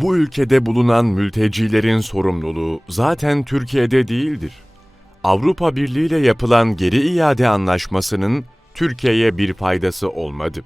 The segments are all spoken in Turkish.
Bu ülkede bulunan mültecilerin sorumluluğu zaten Türkiye'de değildir. Avrupa Birliği ile yapılan geri iade anlaşmasının Türkiye'ye bir faydası olmadı.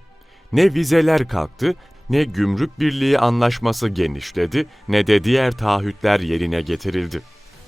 Ne vizeler kalktı, ne gümrük birliği anlaşması genişledi, ne de diğer taahhütler yerine getirildi.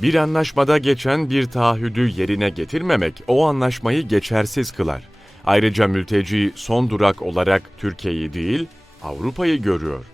Bir anlaşmada geçen bir taahhüdü yerine getirmemek o anlaşmayı geçersiz kılar. Ayrıca mülteci son durak olarak Türkiye'yi değil, Avrupa'yı görüyor.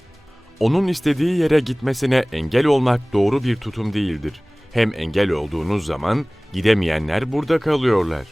Onun istediği yere gitmesine engel olmak doğru bir tutum değildir. Hem engel olduğunuz zaman gidemeyenler burada kalıyorlar.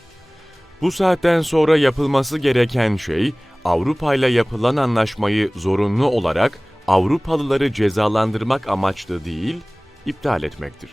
Bu saatten sonra yapılması gereken şey Avrupa ile yapılan anlaşmayı zorunlu olarak Avrupalıları cezalandırmak amaçlı değil, iptal etmektir.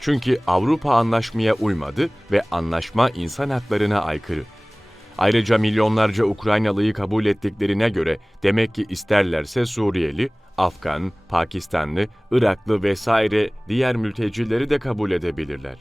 Çünkü Avrupa anlaşmaya uymadı ve anlaşma insan haklarına aykırı. Ayrıca milyonlarca Ukraynalıyı kabul ettiklerine göre demek ki isterlerse Suriyeli, Afgan, Pakistanlı, Iraklı vesaire diğer mültecileri de kabul edebilirler.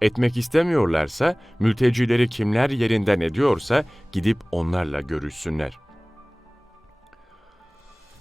Etmek istemiyorlarsa mültecileri kimler yerinden ediyorsa gidip onlarla görüşsünler.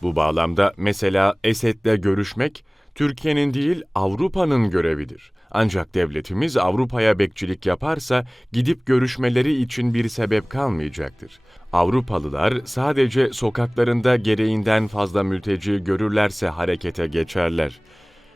Bu bağlamda mesela Esed'le görüşmek Türkiye'nin değil Avrupa'nın görevidir. Ancak devletimiz Avrupa'ya bekçilik yaparsa gidip görüşmeleri için bir sebep kalmayacaktır. Avrupalılar sadece sokaklarında gereğinden fazla mülteci görürlerse harekete geçerler.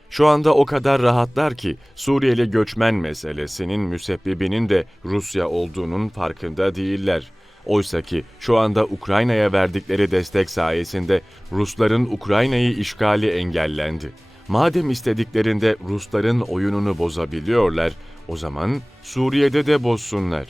Şu anda o kadar rahatlar ki Suriyeli göçmen meselesinin müsebbibinin de Rusya olduğunun farkında değiller. Oysa ki şu anda Ukrayna'ya verdikleri destek sayesinde Rusların Ukrayna'yı işgali engellendi. Madem istediklerinde Rusların oyununu bozabiliyorlar, o zaman Suriye'de de bozsunlar.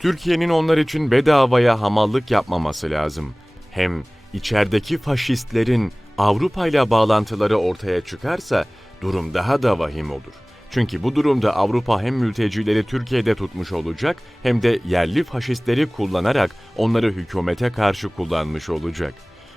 Türkiye'nin onlar için bedavaya hamallık yapmaması lazım. Hem içerideki faşistlerin Avrupa ile bağlantıları ortaya çıkarsa durum daha da vahim olur. Çünkü bu durumda Avrupa hem mültecileri Türkiye'de tutmuş olacak hem de yerli faşistleri kullanarak onları hükümete karşı kullanmış olacak.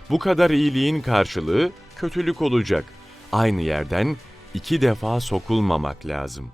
Bu kadar iyiliğin karşılığı kötülük olacak. Aynı yerden iki defa sokulmamak lazım.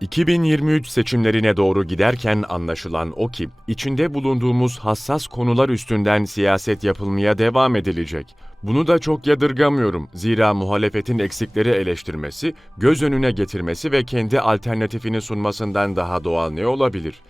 2023 seçimlerine doğru giderken anlaşılan o ki, içinde bulunduğumuz hassas konular üstünden siyaset yapılmaya devam edilecek. Bunu da çok yadırgamıyorum. Zira muhalefetin eksikleri eleştirmesi, göz önüne getirmesi ve kendi alternatifini sunmasından daha doğal ne olabilir?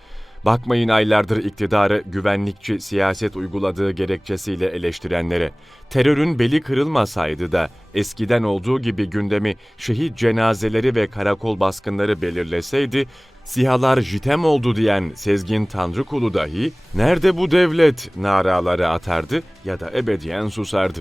Bakmayın aylardır iktidarı güvenlikçi siyaset uyguladığı gerekçesiyle eleştirenlere. Terörün beli kırılmasaydı da eskiden olduğu gibi gündemi şehit cenazeleri ve karakol baskınları belirleseydi, sihalar jitem oldu diyen Sezgin Tanrıkulu dahi nerede bu devlet naraları atardı ya da ebediyen susardı.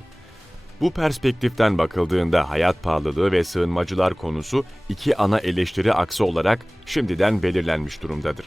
Bu perspektiften bakıldığında hayat pahalılığı ve sığınmacılar konusu iki ana eleştiri aksı olarak şimdiden belirlenmiş durumdadır.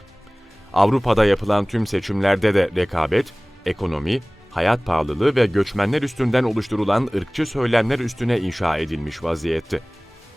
Avrupa'da yapılan tüm seçimlerde de rekabet, ekonomi, hayat pahalılığı ve göçmenler üstünden oluşturulan ırkçı söylemler üstüne inşa edilmiş vaziyette.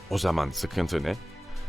O zaman sıkıntı ne?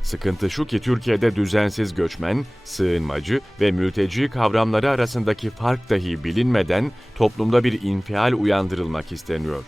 Sıkıntı şu ki Türkiye'de düzensiz göçmen, sığınmacı ve mülteci kavramları arasındaki fark dahi bilinmeden toplumda bir infial uyandırılmak isteniyor.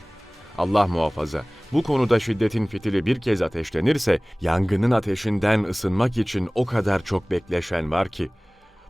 Allah muhafaza, bu konuda şiddetin fitili bir kez ateşlenirse yangının ateşinden ısınmak için o kadar çok bekleşen var ki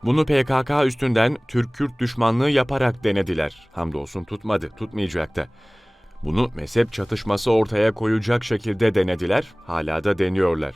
bunu PKK üstünden Türk-Kürt düşmanlığı yaparak denediler. Hamdolsun tutmadı, tutmayacak da. Bunu mezhep çatışması ortaya koyacak şekilde denediler, hala da deniyorlar.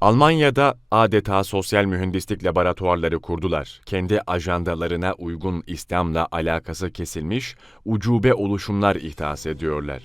Almanya'da adeta sosyal mühendislik laboratuvarları kurdular. Kendi ajandalarına uygun İslam'la alakası kesilmiş ucube oluşumlar ihdas ediyorlar.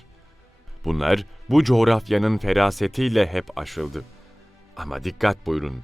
Bunlar bu coğrafyanın ferasetiyle hep aşıldı. Ama dikkat buyurun,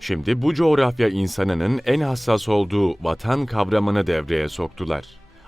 Şimdi bu coğrafya insanının en hassas olduğu vatan kavramını devreye soktular.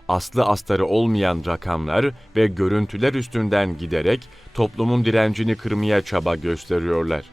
Aslı astarı olmayan rakamlar ve görüntüler üstünden giderek toplumun direncini kırmaya çaba gösteriyorlar.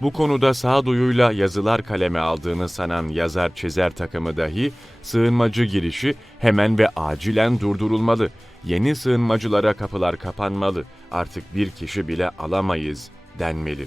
Bu konuda sağduyuyla yazılar kaleme aldığını sanan yazar çizer takımı dahi sığınmacı girişi hemen ve acilen durdurulmalı. Yeni sığınmacılara kapılar kapanmalı. Artık bir kişi bile alamayız denmeli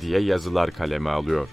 diye yazılar kaleme alıyor.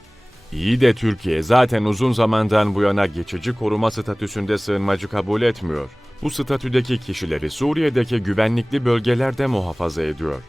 İyi de Türkiye zaten uzun zamandan bu yana geçici koruma statüsünde sığınmacı kabul etmiyor. Bu statüdeki kişileri Suriye'deki güvenlikli bölgelerde muhafaza ediyor.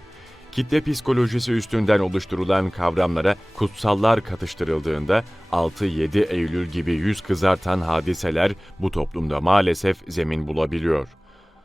Kitle psikolojisi üstünden oluşturulan kavramlara kutsallar katıştırıldığında 6-7 Eylül gibi yüz kızartan hadiseler bu toplumda maalesef zemin bulabiliyor.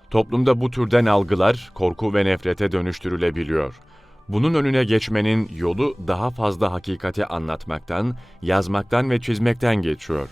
Toplumda bu türden algılar korku ve nefrete dönüştürülebiliyor. Bunun önüne geçmenin yolu daha fazla hakikati anlatmaktan, yazmaktan ve çizmekten geçiyor.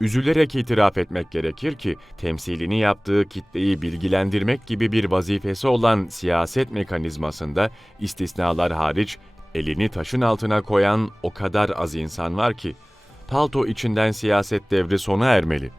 Üzülerek itiraf etmek gerekir ki temsilini yaptığı kitleyi bilgilendirmek gibi bir vazifesi olan siyaset mekanizmasında istisnalar hariç elini taşın altına koyan o kadar az insan var ki palto içinden siyaset devri sona ermeli.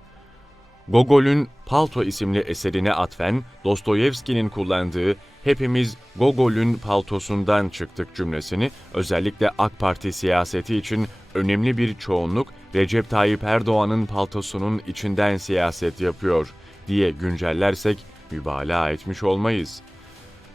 Gogol'ün Palto isimli eserine atfen Dostoyevski'nin kullandığı hepimiz Gogol'ün paltosundan çıktık cümlesini özellikle AK Parti siyaseti için önemli bir çoğunluk Recep Tayyip Erdoğan'ın paltosunun içinden siyaset yapıyor diye güncellersek mübalağa etmiş olmayız.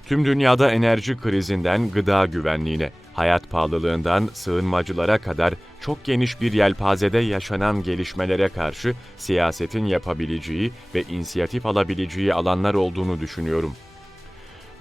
Tüm dünyada enerji krizinden gıda güvenliğine, hayat pahalılığından sığınmacılara kadar çok geniş bir yelpazede yaşanan gelişmelere karşı siyasetin yapabileceği ve inisiyatif alabileceği alanlar olduğunu düşünüyorum.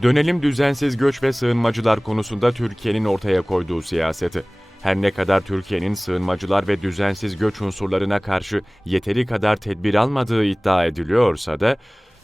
Dönelim düzensiz göç ve sığınmacılar konusunda Türkiye'nin ortaya koyduğu siyaseti. Her ne kadar Türkiye'nin sığınmacılar ve düzensiz göç unsurlarına karşı yeteri kadar tedbir almadığı iddia ediliyorsa da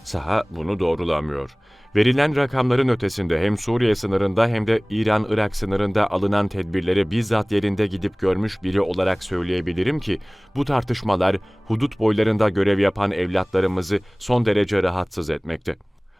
saha bunu doğrulamıyor. Verilen rakamların ötesinde hem Suriye sınırında hem de İran-Irak sınırında alınan tedbirleri bizzat yerinde gidip görmüş biri olarak söyleyebilirim ki bu tartışmalar hudut boylarında görev yapan evlatlarımızı son derece rahatsız etmekte.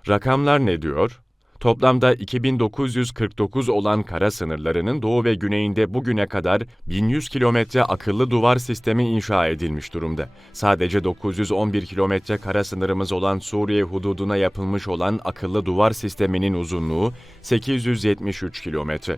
Rakamlar ne diyor? Toplamda 2949 olan kara sınırlarının doğu ve güneyinde bugüne kadar 1100 kilometre akıllı duvar sistemi inşa edilmiş durumda. Sadece 911 kilometre kara sınırımız olan Suriye hududuna yapılmış olan akıllı duvar sisteminin uzunluğu 873 kilometre.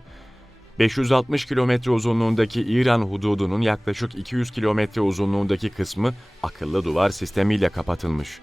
560 kilometre uzunluğundaki İran hududunun yaklaşık 200 kilometre uzunluğundaki kısmı akıllı duvar sistemiyle kapatılmış.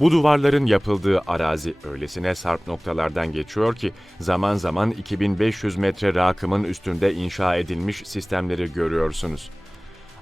Bu duvarların yapıldığı arazi öylesine sarp noktalardan geçiyor ki zaman zaman 2500 metre rakımın üstünde inşa edilmiş sistemleri görüyorsunuz.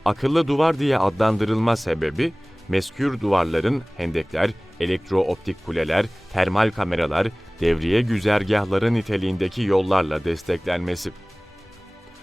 Akıllı duvar diye adlandırılma sebebi meskür duvarların hendekler, elektrooptik kuleler, termal kameralar, devriye güzergahları niteliğindeki yollarla desteklenmesi.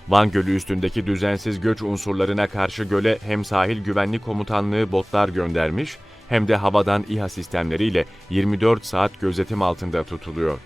Van Gölü üstündeki düzensiz göç unsurlarına karşı göle hem sahil güvenlik komutanlığı botlar göndermiş hem de havadan İHA sistemleriyle 24 saat gözetim altında tutuluyor.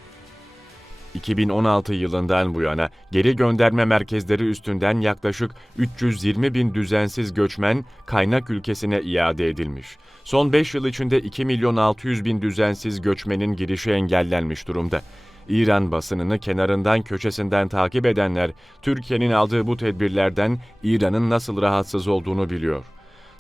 2016 yılından bu yana geri gönderme merkezleri üstünden yaklaşık 320 bin düzensiz göçmen kaynak ülkesine iade edilmiş. Son 5 yıl içinde 2 milyon 600 bin düzensiz göçmenin girişi engellenmiş durumda. İran basınını kenarından köşesinden takip edenler Türkiye'nin aldığı bu tedbirlerden İran'ın nasıl rahatsız olduğunu biliyor.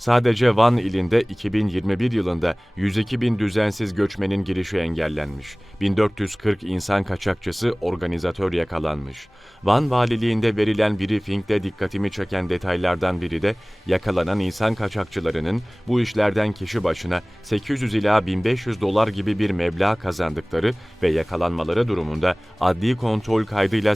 Sadece Van ilinde 2021 yılında 102 bin düzensiz göçmenin girişi engellenmiş. 1440 insan kaçakçısı organizatör yakalanmış. Van valiliğinde verilen briefingde dikkatimi çeken detaylardan biri de yakalanan insan kaçakçılarının bu işlerden kişi başına 800 ila 1500 dolar gibi bir meblağ kazandıkları ve yakalanmaları durumunda adli kontrol kaydıyla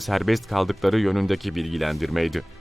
serbest kaldıkları yönündeki bilgilendirmeydi.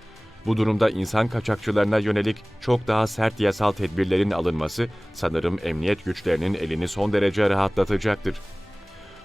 Bu durumda insan kaçakçılarına yönelik çok daha sert yasal tedbirlerin alınması sanırım emniyet güçlerinin elini son derece rahatlatacaktır.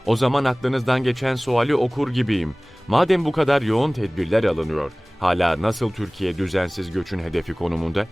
O zaman aklınızdan geçen suali okur gibiyim. Madem bu kadar yoğun tedbirler alınıyor, hala nasıl Türkiye düzensiz göçün hedefi konumunda?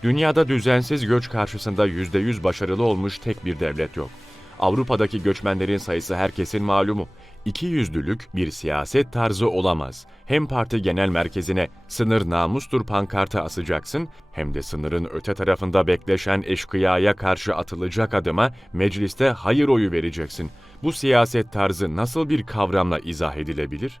Dünyada düzensiz göç karşısında %100 başarılı olmuş tek bir devlet yok. Avrupa'daki göçmenlerin sayısı herkesin malumu. İki yüzlülük bir siyaset tarzı olamaz. Hem parti genel merkezine sınır namustur pankartı asacaksın, hem de sınırın öte tarafında bekleşen eşkıyaya karşı atılacak adıma mecliste hayır oyu vereceksin. Bu siyaset tarzı nasıl bir kavramla izah edilebilir?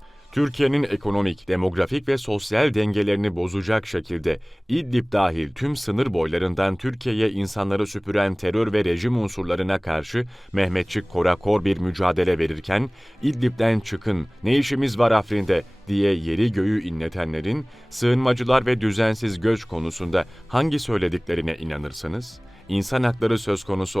Türkiye'nin ekonomik, demografik ve sosyal dengelerini bozacak şekilde İdlib dahil tüm sınır boylarından Türkiye'ye insanları süpüren terör ve rejim unsurlarına karşı Mehmetçik korakor bir mücadele verirken İdlib'den çıkın, ne işimiz var Afrin'de diye yeri göğü inletenlerin sığınmacılar ve düzensiz göç konusunda hangi söylediklerine inanırsınız? İnsan hakları söz konusu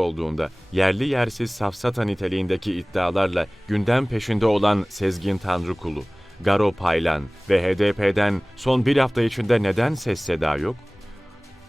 olduğunda yerli yersiz safsata niteliğindeki iddialarla gündem peşinde olan Sezgin Tanrıkulu, Garo Paylan ve HDP'den son bir hafta içinde neden ses seda yok?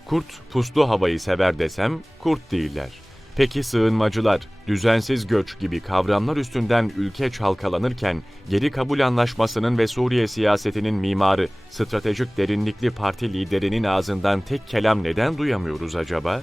Kurt puslu havayı sever desem kurt değiller. Peki sığınmacılar, düzensiz göç gibi kavramlar üstünden ülke çalkalanırken geri kabul anlaşmasının ve Suriye siyasetinin mimarı, stratejik derinlikli parti liderinin ağzından tek kelam neden duyamıyoruz acaba?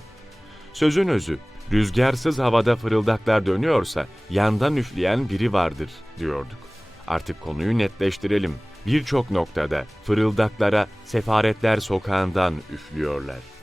Sözün özü, Rüzgarsız havada fırıldaklar dönüyorsa yandan üfleyen biri vardır diyorduk. Artık konuyu netleştirelim. Birçok noktada fırıldaklara sefaretler sokağından üflüyorlar.